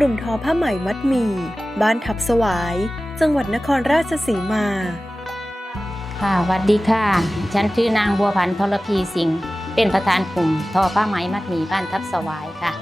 ลุ่มทอผ้าไหมมัดหมี่ บ้านทับสวาย จังหวัดนครราชสีมา ค่ะสวัสดีค่ะ ฉันชื่อนางบัวพันธ์ทรพีสิงห์เป็นประธานกลุ่มทอผ้าไหมมัดหมี่บ้านทับสวายค่ะ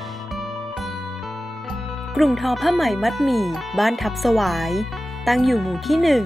กลุ่มทอผ้าไหมมัดหมี่ บ้านทับสวาย ตั้งอยู่หมู่ที่หนึ่ง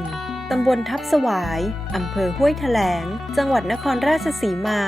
ตำบลทับสวาย อำเภอห้วยแถลง จังหวัดนครราชสีมา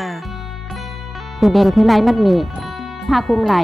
จุดเด่นคือลายมัดหมี่ผ้าคลุมไหล่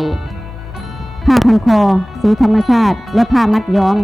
ผ้าพันคอ สีธรรมชาติ และผ้ามัดย้อม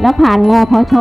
แล้วผ่านมอพช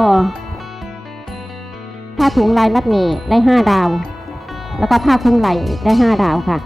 ผ้าถุงลายมัดหมี่ได้ห้าดาว แล้วก็ผ้าคลุมไหล่ได้ห้าดาวค่ะ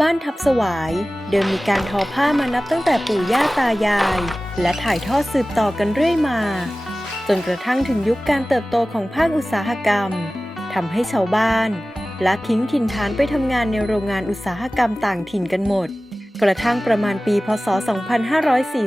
บ้านทับสวาย เดิมมีการทอผ้ามานับตั้งแต่ปู่ย่าตายาย และถ่ายทอดสืบต่อกันเรื่อยมา จนกระทั่งถึงยุคการเติบโตของภาคอุตสาหกรรมทำให้ชาวบ้าน และทิ้งถิ่นฐานไปทำงานในโรงงานอุตสาหกรรมต่างถิ่นกันหมด กระทั่งประมาณปี พศ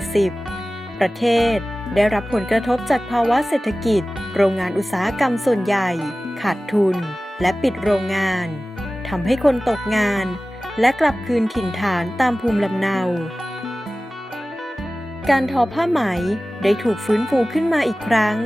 2540 ประเทศได้รับผลกระทบจากภาวะเศรษฐกิจ โรงงานอุตสาหกรรมส่วนใหญ่ ขาดทุน และปิดโรงงานทำให้คนตกงาน และกลับคืนถิ่นฐานตามภูมิลำเนา การทอผ้าไหมได้ถูกฟื้นฟูขึ้นมาอีกครั้ง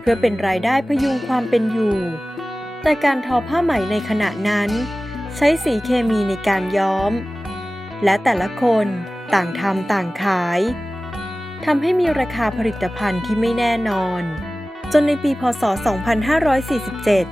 เพื่อเป็นรายได้พยุงความเป็นอยู่ แต่การทอผ้าไหมในขณะนั้น ใช้สีเคมีในการย้อม และแต่ละคนต่างทำต่างขายทำให้มีราคาผลิตภัณฑ์ที่ไม่แน่นอน จนในปีพศ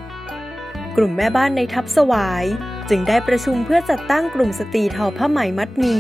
2547 กลุ่มแม่บ้านในทับสวาย จึงได้ประชุมเพื่อจัดตั้งกลุ่มสตรีทอผ้าไหมมัดมี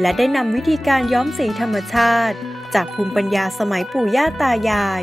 และได้นำวิธีการย้อมสีธรรมชาติ จากภูมิปัญญาสมัยปู่ย่าตายาย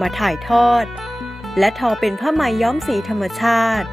มาถ่ายทอด และทอเป็นผ้าไหมย้อมสีธรรมชาติ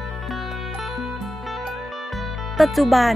ปัจจุบัน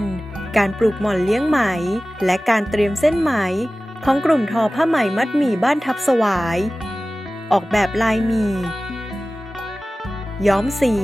การปลูกหม่อนเลี้ยงไหม และการเตรียมเส้นไหม ของกลุ่มทอผ้าไหมมัดหมี่บ้านทับสวาย ออกแบบลายหมี่ย้อมสี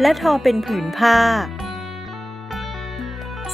และทอเป็นผืนผ้า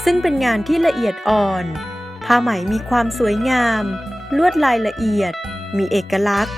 ซึ่งเป็นงานที่ละเอียดอ่อน ผ้าไหมมีความสวยงาม ลวดลายละเอียด มีเอกลักษณ์